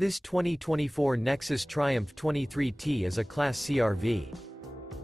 This 2024 Nexus Triumph 23T is a Class CRV.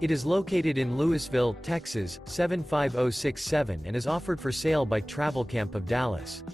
It is located in Lewisville, Texas, 75067 and is offered for sale by Travel Camp of Dallas.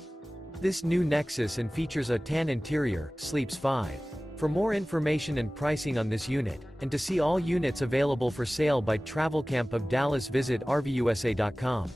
This new Nexus and features a tan interior, sleeps 5. For more information and pricing on this unit, and to see all units available for sale by Travel Camp of Dallas visit RVUSA.com.